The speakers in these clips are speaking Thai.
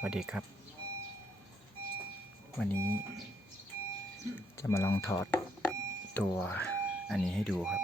สวัสดีครับ วันนี้จะมาลองถอดตัวอันนี้ให้ดูครับ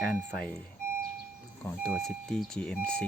ก้านไฟของตัว City GM6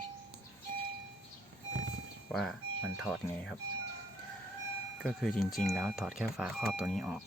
ว่ามันถอดไงครับ ก็คือจริงๆแล้วถอดแค่ฝาครอบตัวนี้ออก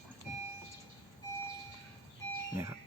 นี่ครับ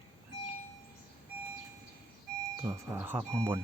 ตัวฝาครอบข้างบน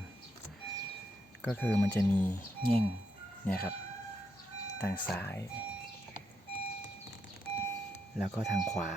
ก็คือมันจะมีแง่งเนี่ยครับ ทางซ้าย แล้วก็ทางขวา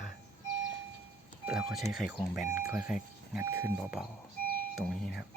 แล้วก็ใช้ไขควงแบนค่อยๆ งัดขึ้นเบาๆ ตรงนี้นะครับ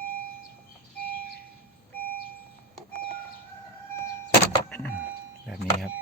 แบบนี้ครับ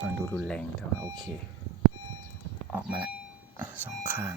ฟังดูรุนแรงแต่ว่าโอเค ออกมาละสองข้าง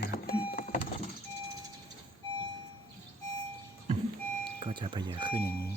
นะครับก็จะไปเยอะขึ้นอย่างนี้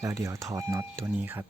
แล้วเดี๋ยวถอดน็อตตัวนี้ครับ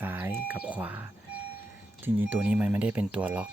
ซ้ายกับขวา จริงๆตัวนี้มันไม่ได้เป็นตัวล็อก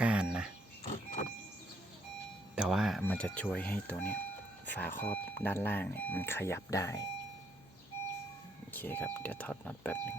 ก้านนะ แต่ว่ามันจะช่วยให้ตัวเนี้ยฝาครอบด้านล่างเนี่ยมันขยับได้ โอเคครับ เดี๋ยวถอดน็อตแป๊บหนึ่ง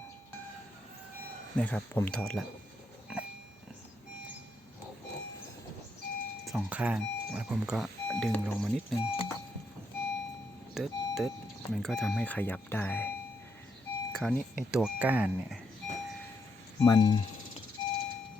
นี่ครับ ผมถอดละสองข้าง แล้วผมก็ดึงลงมานิดนึง ตึ๊ดตึ๊ดมันก็ทำให้ขยับได้ คราวนี้ไอตัวก้านเนี่ย มัน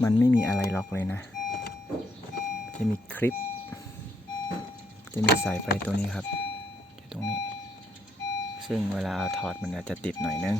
มันไม่มีอะไรล็อกเลยนะ จะมีคลิป จะมีสายไฟตัวนี้ครับอยู่ตรงนี้ ซึ่งเวลาเอาถอดมันอาจจะติดหน่อยนึง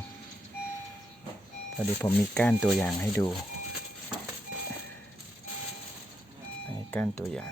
พอดีผมมีก้านตัวอย่างให้ดูอันนี้ก้านตัวอย่าง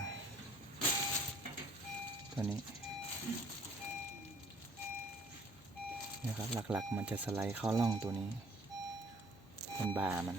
ตัวนี้ นะครับ หลักๆ มันจะสไลด์เข้าร่องตัวนี้บนบ่ามัน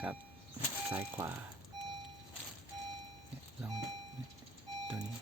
ครับ ซ้ายขวาลองตัวนี้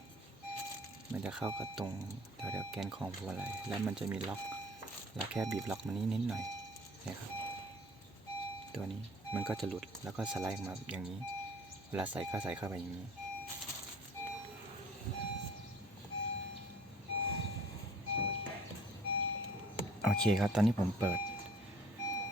มันจะเข้ากับตรงแถวๆแกนของพวงมาลัยแล้วมันจะมีล็อกเราแค่บีบล็อกมันนี้นิดหน่อยนี่ยครับตัวนี้มันก็จะหลุดแล้วก็สไลด์ออกมาอย่างนี้ เวลาใส่ก็ใส่เข้าไปอย่างนี้ โอ เคครับ ตอนนี้ผมเปิด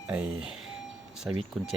ไอสวิตช์กุญแจ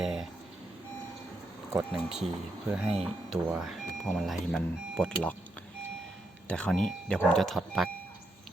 กดหนึ่งทีเพื่อให้ตัวพวงมาลัยมันปลดล็อก แต่คราวนี้เดี๋ยวผมจะถอดปลั๊ก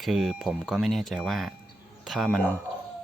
คือผมก็ไม่แน่ใจว่าถ้ามัน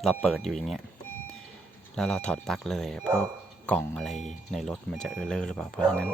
เราเปิดอยู่อย่างเงี้ยแล้วเราถอดปลั๊กเลยพวกกล่องอะไรในรถมันจะเออร์เลอร์หรือเปล่าเพราะฉะนั้น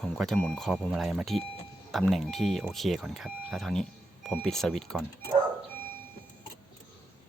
ผมก็จะหมุนคอพวงมาลัยมาที่ตำแหน่งที่โอเคก่อนครับ แล้วเท่านี้ผมปิดสวิตช์ก่อน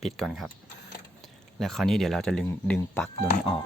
ปิดก่อนครับ แล้วคราวนี้เดี๋ยวเราจะดึงดึงปลั๊กตรงนี้ออก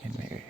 เห็นไหมเอ่ย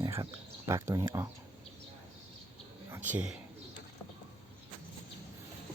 นี่ครับปลั๊กตัวนี้ออก โอเค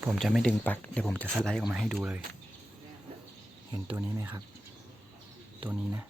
ผมจะไม่ดึงปลั๊กเดี๋ยวผมจะสไลด์ออกมาให้ดูเลย เห็นตัวนี้ไหมครับ ตัวนี้นะ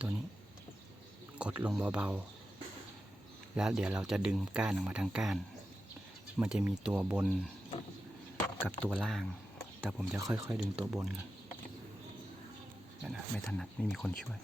ตัวนี้ กดลงเบาๆแล้วเดี๋ยวเราจะดึงก้านออกมาทางก้าน มันจะมีตัวบนกับตัวล่าง แต่ผมจะค่อยๆดึงตัวบนก่อนเดี๋ยวนะไม่ถนัดไม่มีคนช่วย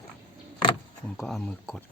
ผมก็เอามือกด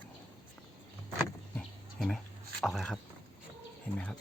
นี่เห็นไหมออกแล้วครับ เห็นไหมครับ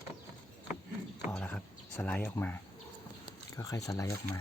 ออกแล้วครับ สไลด์ออกมา ก็ค่อยสไลด์ออกมา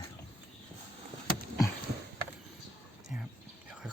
นี่ครับ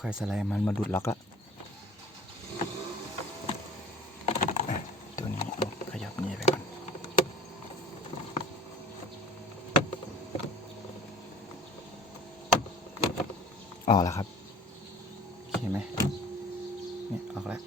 ค่อยๆสไลด์มันมาดุดล็อกละตัวนี้เอาขยับนี่ไปก่อน ออกแล้วครับ เห็นไหมเนี่ยออกแล้ว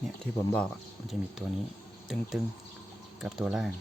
เนี่ยที่ผมบอกมันจะมีตัวนี้ ตึงๆ กับตัวล่าง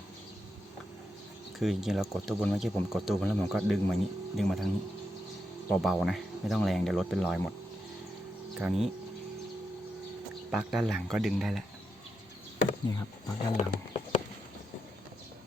คือจริงๆเรากดตัวบนเมื่อกี้ผมกดตัวบนแล้วผมก็ดึงมาอย่างนี้ดึงมาทางนี้เบาๆนะ ไม่ต้องแรงเดี๋ยวรถเป็นรอยหมด คราวนี้ปลั๊กด้านหลังก็ดึงได้แล้วนี่ครับปลั๊กด้านหลัง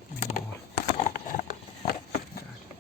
ไม่รอย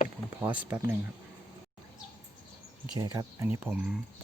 วผมพอสแป๊บหนึ่งครับ เคครับ อันนี้ผม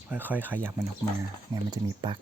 ค่อยๆขยับมันออกมา เนี่ยมันจะมีปลั๊ก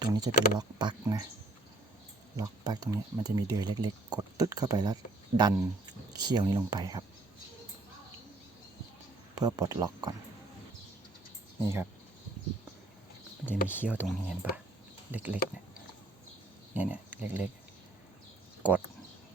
ตรงนี้จะเป็นล็อกปลั๊กนะ ล็อกปลั๊กตรงนี้มันจะมีเดือยเล็ก ๆ กดตึ๊ดเข้าไปแล้วดันเขี้ยวนี้ลงไปครับ เพื่อปลดล็อกก่อน นี่ครับ มันจะมีเขี้ยวตรงนี้เห็นปะเล็กๆเนี่ย เนี่ยเนี่ยเล็กๆ กด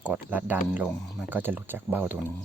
กดแล้วดันลง มันก็จะหลุดจากเบ้าตัวนี้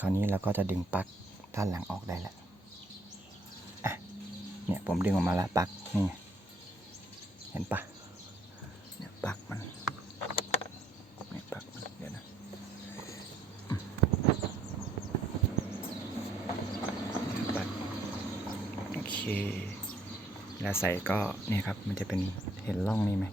คราวนี้เราก็จะดึงปลั๊กด้านหลังออกได้แล้วอะ เนี่ยผมดึงออกมาล้วปลั๊กนี่เห็นปะเนี่ยปักมันเนี่ยปักมันเดี๋ยวนะปักโอเคเวลาใส่ก็เนี่ยครับมันจะเป็นเห็นร่องนี้ไหม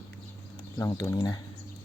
ร่องตัวนี้นะ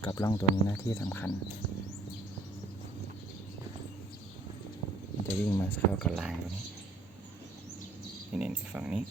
กับร่องตัวนี้นะที่สำคัญมันจะวิ่งมาเข้ากับรางตัวนี้นี่ฝั่งนี้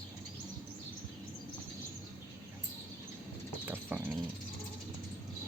กับฝั่งนี้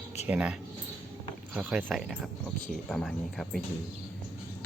โอเคนะ ค่อยๆใส่นะครับ โอเค ประมาณนี้ครับ วิธี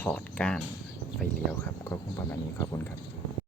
ถอดก้านไฟเลี้ยวครับ ก็คงประมาณนี้ขอบคุณครับ